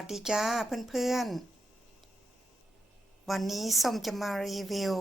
วัสดีจ้าเพื่อนๆ วันนี้ส้มจะมารีวิว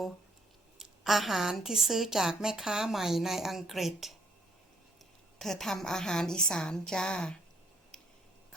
อาหารที่ซื้อจากแม่ค้าใหม่ในอังกฤษ เธอทำอาหารอีสานจ้า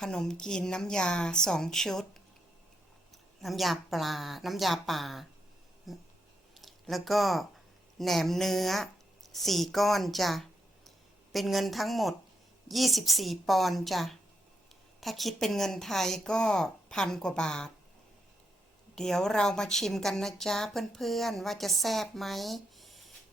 ขนมจีนน้ำยาสองชุด น้ำยาปลา น้ำยาป่า แล้วก็แหนมเนื้อสี่ก้อนจ้ะ เป็นเงินทั้งหมด 24 ปอนด์จ้ะ ถ้าคิดเป็นเงินไทยก็พันกว่าบาท เดี๋ยวเรามาชิมกันนะจ๊ะเพื่อนๆว่าจะแซ่บไหม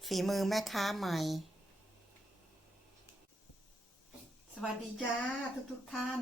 ฝีมือแม่ค้าใหม่ สวัสดีจ้าทุกๆทท่าน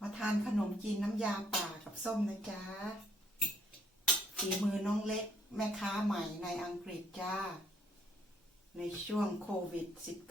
มาทานขนมจีนน้ำยาป่ากับส้มนะจ๊ะฝีมือน้องเล็กแม่ค้าใหม่ในอังกฤษจ้า ในช่วงโควิด -19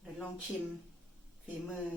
เดี๋ยวลองชิม ฝีมือ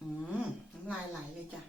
อืมน้ำลายไหลเลยจ้ะ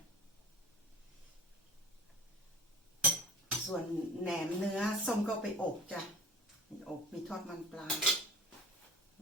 ส่วนแหนมเนื้อส้มก็ไปอบจ้ะ มีอบมีทอดมันปลา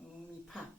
มีผัก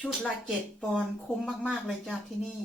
ชุดละเจ็ดปอนด์คุ้มมาก ๆ เลยจ้ะที่นี่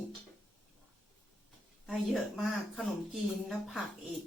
ได้เยอะมากขนมจีนแล้วผักอีก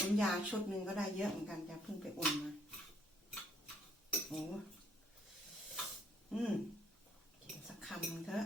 น้ำยาชุดหนึ่งก็ได้เยอะเหมือนกันจ้ะเพิ่งไปอุ่นมาโอ้ อืมกินสักคำนึ่งเถอะ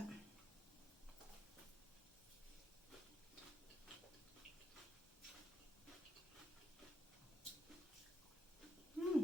อืม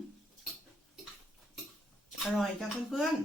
อร่อยจ้ะเพื่อน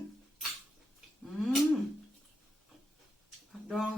ๆ อืม ผักดอง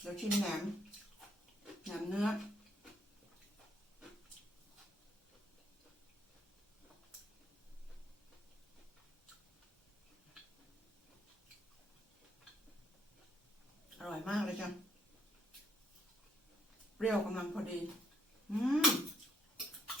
เดี๋ยวชิมแหนมแหนมเนื้อ ร่อยมากเลยจ้ะเปรี้ยวกำลังพอดี อืม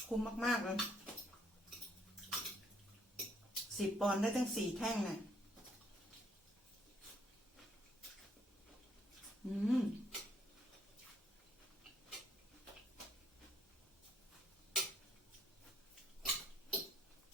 คุ้มมากๆเลยสิบปอนได้ตั้งสี่แท่งน่ะอืม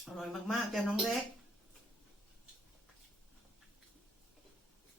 อร่อยมากๆจ้ะน้องเล็ก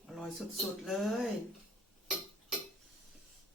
อร่อยสุด ๆ เลย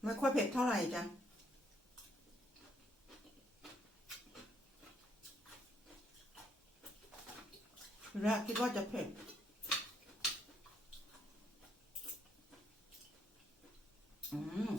ไม่ค่อยเผ็ดเท่าไหร่จ้ะทีแรกคิดว่าจะเผ็ด อืม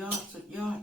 ยอด สุดยอด